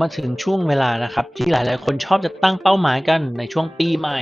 มาถึงช่วงเวลานะครับ ที่หลายๆ คนชอบจะตั้งเป้าหมายกันในช่วงปีใหม่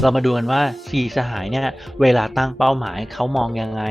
เรามาดูกันว่าสี่สหายเนี่ยเวลาตั้งเป้าหมายเขามองยังไง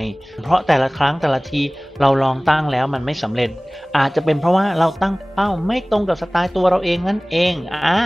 เพราะแต่ละครั้งแต่ละทีเราลองตั้งแล้วมันไม่สำเร็จ อาจจะเป็นเพราะว่าเราตั้งเป้าไม่ตรงกับสไตล์ตัวเราเองนั่นเองอ่า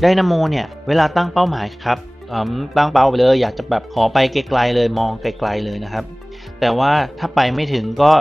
ไดนาโมเนี่ยเวลาตั้งเป้าหมายครับตั้งเป้าไปเลย อยากจะแบบขอไปไกลๆเลยมองไกลๆเลยนะครับ แต่ว่าถ้าไปไม่ถึงก็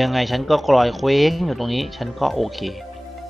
ยังไงฉันก็กลอยเคว้งอยู่ตรงนี้ฉันก็โอเค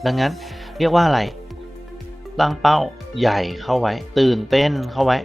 ดังนั้น เรียกว่าอะไร ตั้งเป้าใหญ่เข้าไว้ ตื่นเต้นเข้าไว้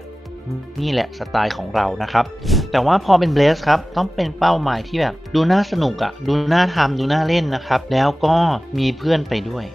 นี่แหละสไตล์ของเรานะครับ แต่ว่าพอเป็นเบสครับ ต้องเป็นเป้าหมายที่แบบ ดูน่าสนุกอะดูน่าทำดูน่าเล่นนะครับ แล้วก็มีเพื่อนไปด้วย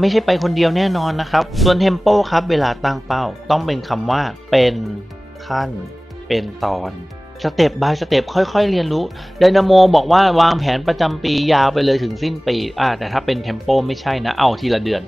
ไม่ใช่ไปคนเดียวแน่นอนนะครับ ส่วนเทมโปครับ เวลาตั้งเป้า ต้องเป็นคำว่าเป็นขั้น เป็นตอน สเต็ปบายสเต็ปค่อยๆ เรียนรู้ไดนาโมบอกว่าวางแผนประจำปียาวไปเลยถึงสิ้นปีอ่าแต่ถ้าเป็นเทมโปไม่ใช่นะ เอาทีละเดือน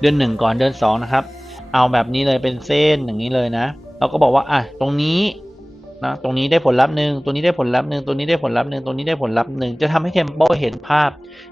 เดือนหนึ่งก่อนเดือนสองนะครับ เอาแบบนี้เลยเป็นเส้นอย่างนี้เลยนะเราก็บอกว่าอะตรงนี้นะตรงนี้ได้ผลลัพธ์หนึ่งตัวนี้ได้ผลลัพธ์หนึ่งตัวนี้ได้ผลลัพธ์หนึ่งตัวนี้ได้ผลลัพธ์หนึ่งจะทำให้เทมโปเห็นภาพ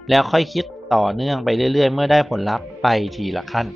แล้วค่อยคิดต่อเนื่องไปเรื่อยๆ เมื่อได้ผลลัพธ์ไปทีละขั้น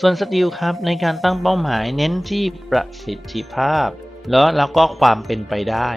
ส่วนสติลครับในการตั้งเป้าหมายเน้นที่ประสิทธิภาพ แล้วแล้วก็ความเป็นไปได้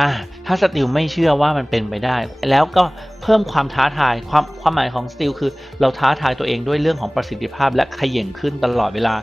อะถ้าสติลไม่เชื่อว่ามันเป็นไปได้ แล้วก็เพิ่มความท้าทายความความหมายของสติลคือ เราท้าทายตัวเองด้วยเรื่องของประสิทธิภาพและขย่งขึ้นตลอดเวลา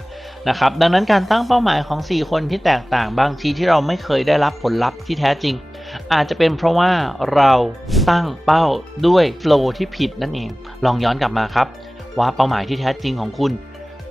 นะครับ ดังนั้นการตั้งเป้าหมายของ 4 คนที่แตกต่างบางทีที่เราไม่เคยได้รับผลลัพธ์ที่แท้จริง อาจจะเป็นเพราะว่าเราตั้งเป้าด้วยโฟล์ที่ผิดนั่นเอง ลองย้อนกลับมาครับ ว่าเป้าหมายที่แท้จริงของคุณ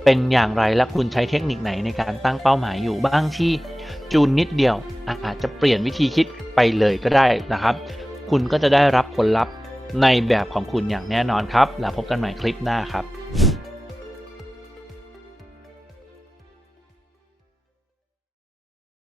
เป็นอย่างไรและคุณใช้เทคนิคไหนในการตั้งเป้าหมายอยู่บางที่จูนนิดเดียวอาจจะเปลี่ยนวิธีคิดไปเลยก็ได้นะครับ คุณก็จะได้รับผลลัพธ์ในแบบของคุณอย่างแน่นอนครับ แล้วพบกันใหม่คลิปหน้าครับ